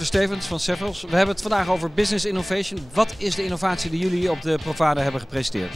Wouter Stevens van Sevels. We hebben het vandaag over business innovation. Wat is de innovatie die jullie op de Provada hebben gepresenteerd?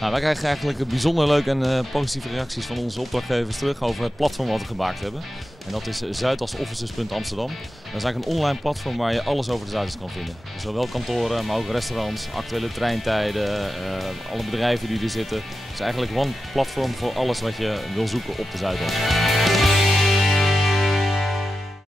Nou, wij krijgen eigenlijk bijzonder leuke en uh, positieve reacties van onze opdrachtgevers terug over het platform wat we gemaakt hebben. En dat is eh, zuidasoffices.amsterdam. Dat is eigenlijk een online platform waar je alles over de Zuidas kan vinden. Zowel kantoren, maar ook restaurants, actuele treintijden, uh, alle bedrijven die er zitten. Het is eigenlijk one platform voor alles wat je wil zoeken op de Zuidas.